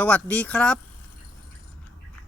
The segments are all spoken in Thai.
สวัสดีครับ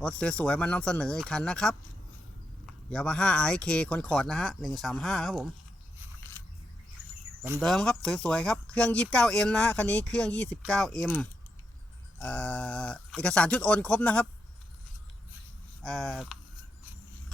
รถสวยๆมานำเสนออีกคันนะครับยามาฮ่าไอเคคนคอร์ดนะฮะหนึ่งสามห้าครับผมเดิมๆครับสวยๆครับ เครื่อง 29M นะฮะคันนี้เครื่อง 29M เก้าเอ่อเอกสารชุดโอนครบนะครับ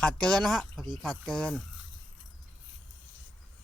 ขาดเกินนะฮะภาษีขาดเกิน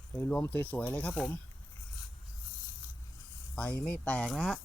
โดยรวมสวยๆเลยครับผมไฟไม่แตกนะฮะ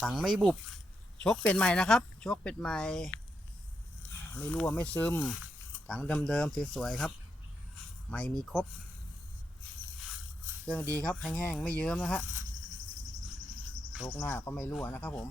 ถังไม่บุบ ชกเป็นใหม่นะครับ ชกเป็นใหม่ ไม่รั่วไม่ซึมถังเดิมๆสวยๆครับไม่มีครบ เครื่องดีครับแห้งๆไม่เยิ้มนะฮะโชกหน้าก็ไม่รั่วนะครับผม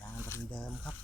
ยางเดิมๆครับ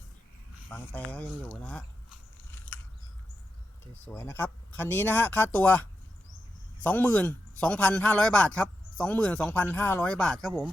บางแต่ก็ยังอยู่นะฮะสวยๆนะครับ คันนี้นะฮะค่าตัว 22,500 บาทครับ 22,500 บาทครับผม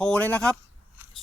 ทรเลยนะครับ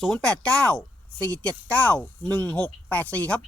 089 479 1684 ครับ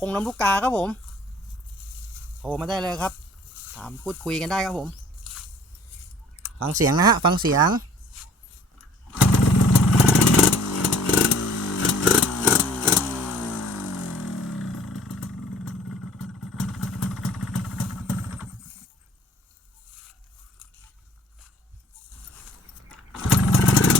คงลำลูกกาครับผม โทรมาได้เลยครับ ถามพูดคุยกันได้ครับผม ฟังเสียงนะฮะ ฟังเสียง